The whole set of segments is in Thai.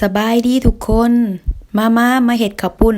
สบายดีทุกคน มามามาเห็ดข้าปุ้น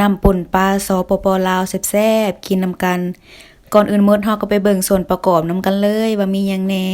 นำป่นปลาซอปปลาวแซ่บๆกินนำกัน ก่อนอื่นมดเฮาก็ไปเบิ่งส่วนประกอบนำกันเลยว่ามียังแน่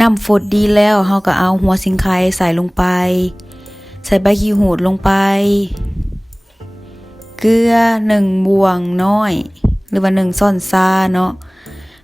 น้ำฝดดีแล้วเฮาก็เอาหัวสิงไคใส่ลงไป ใส่ใบขี้หูดลงไป เกลือหนึ่งบวงน้อย หรือว่าหนึ่งซ่อนซาเนาะ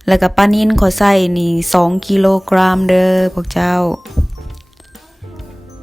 แล้วก็ปลานิ่นขอใส่นี่สองกิโลกรัมเด้อพวกเจ้า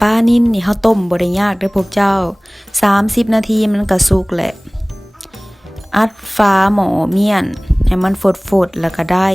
ปลานิ่นนี่เฮาต้มบ่ได้ยากเด้อพวกเจ้า 30 นาทีมันก็สุกแหละ อัดฟ้าหมอเมียนให้มันฝดๆแล้วก็ได้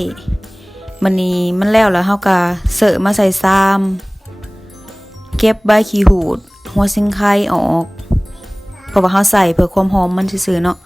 มันนี้มันแล้วแล้วเฮาก็เสิร์ฟมาใส่ซ้ำเก็บใบขี้หูด หัวสิงไคออก ราะว่าเฮาใส่เพื่อความหอมมันซื่อๆเนาะ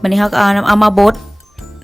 มันนี้เฮาก็เอาน้ำเอามาบด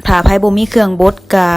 ถ้าไผบ่มีเครื่องบดก็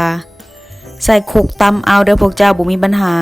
ใส่คุกตำเอาเด้อพวกเจ้าบ่มีปัญหา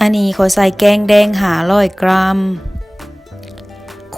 อันนี้ขอใส่แกงแดงหาร้อยกรัม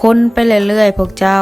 คนไปเรื่อยๆ พวกเจ้า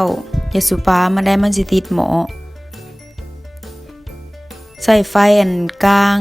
อย่าสุปามาได้มันสิติดหมอ ใส่ไฟอันกลาง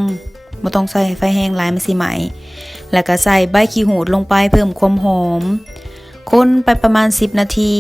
บ่ต้องใส่ไฟแห้งหลายมันสิไหม แล้วก็ใส่ใบขี้หูดลงไปเพิ่มความหอม คนไปประมาณ 10 นาที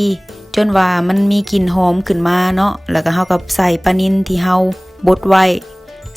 จนว่ามันมีกลิ่นหอมขึ้นมาเนาะ แล้วก็เฮากับใส่ปลานินที่เฮาบดไว้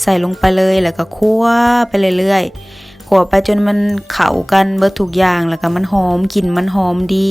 ใส่ลงไปเลยแล้วก็คั่วไปเรื่อยๆคั่วไปจนมันเข้ากันเบิดทุกอย่าง แล้วก็มันหอมกลิ่นมันหอมดี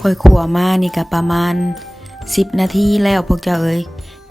ค่อยขัวมานี่ก็ประมาณ 10 นาทีแล้วพวกเจ้าเอ้ย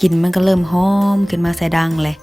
กลิ่นมันก็เริ่มหอมขึ้นมาใส่ดังเลย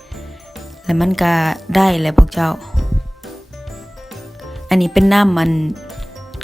แล้วมันก็ได้แล้วพวกเจ้า อันนี้เป็นน้ำมัน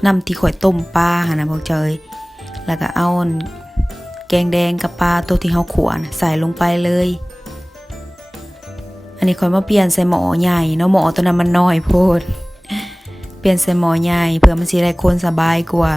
น้ำที่ข่อยต้มปลาหะนะพวกเจ้าเอ้ยแล้วก็เอาแกงแดงกับปลาตัวที่เฮาขวนใส่ลงไปเลย อันนี้ข่อยมาเปลี่ยนใส่หม้อใหญ่เนาะหม้อตัวนั้นมันน้อยโพด เปลี่ยนใส่หม้อใหญ่เพื่อมันสิได้คนสบายกว่า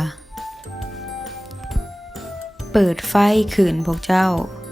เปิดไฟขึ้นพวกเจ้า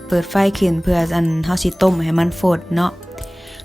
เปิดไฟขึ้นเพื่ออันเฮาสิต้มให้มันฟดเนาะ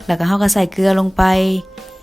แล้วก็เฮาก็ใส่เกลือลงไป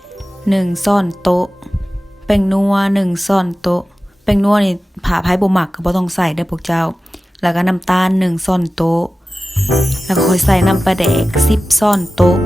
1ช้อนโต๊ะแป้งนัว1ช้อนโต๊ะแป้งนัวนี่ผ่าไผบ่มักก็บ่ต้องใส่เด้อพวกเจ้า แล้วก็น้ำตาล1ช้อนโต๊ะแล้วก็ค่อยใส่น้ำปลาแดก10ช้อนโต๊ะ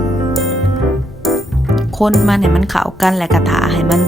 คนมันให้มันเข้ากันแล้วก็ถาให้มัน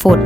ฟด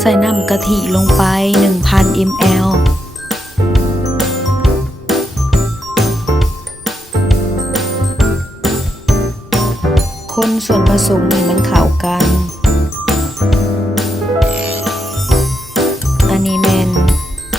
ใส่น้ำกะทิลงไป 1,000 ml คนส่วนผสมให้มันเข้ากัน อันนี้แมน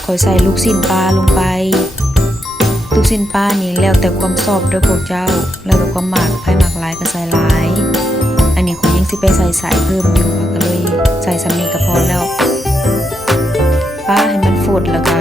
ขอยใส่ลูกสิ้นปลาลงไป ลูกสิ้นปลานี่แล้วแต่ความชอบด้วยพวกเจ้า แล้วแต่ความหมักไผหมักหลายก็ใส่หลาย อันนี้ขอยยังสิไปใส่สายเพิ่มอยู่ก็เลยใส่สำเนีก็พอแล้วป้าให้มันฝดแล้วก็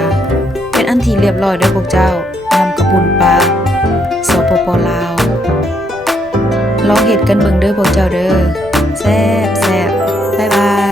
เป็นอันที่เรียบร้อยด้อพวกเจ้า ลองเห็ดกันเบิ่งเด้อพวกเจ้าเด้อแซ่บแซ่บ